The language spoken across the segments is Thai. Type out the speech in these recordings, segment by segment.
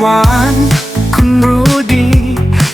หวาน คุณรู้ดี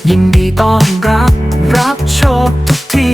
ยินดีต้อนรับ รับโชคทุกที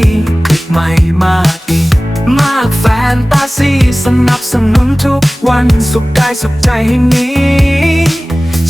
คลิปใหม่มาอีก มากแฟนตาซีสนับสนุนทุกวันสุขกายสุขใจให้มี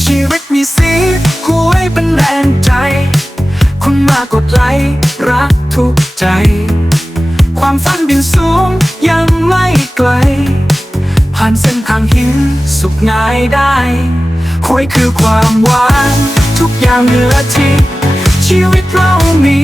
ชีวิตมีสีหวยเป็นแรงใจ คุณมากดไลค์รักทุกใจ ความฝันบินสูงยังไม่ไกลผ่านเส้นทางหินสุขง่ายได้ หวยคือความหวาน ทุกอย่างเหนือที่ชีวิตเรามี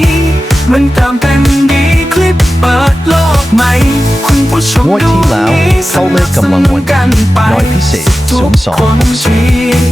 มันเติมเต็มดีคลิปเปิดโลกใหม่คุณผู้ชมงวดที่แล้วเข้าเลขกกำลังวันน้อยพิเศษทุก02คนชีวิต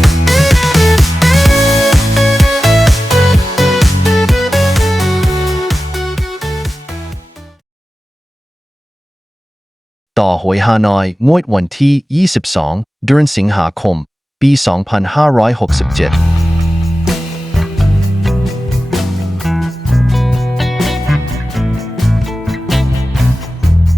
ต่อหวยฮานอยงวดวันที่ 22 เดือนสิงหาคม ปี 2567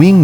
วิ่ง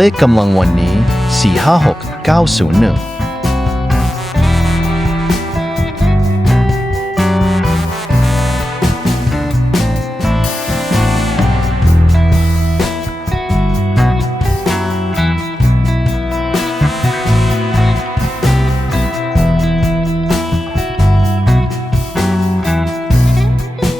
เลขกำลังวันนี้ 456 901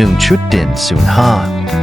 1 ชุดเด่น05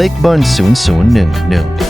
เลขเบิ้ล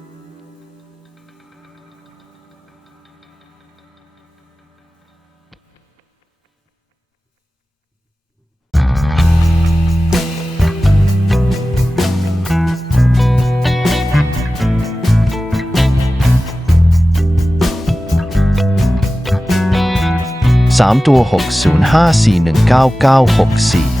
3 ตัว 605419964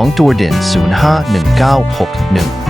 2ตัวเด่น 051961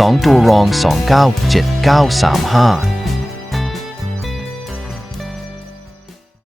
2 ตัวรอง 297935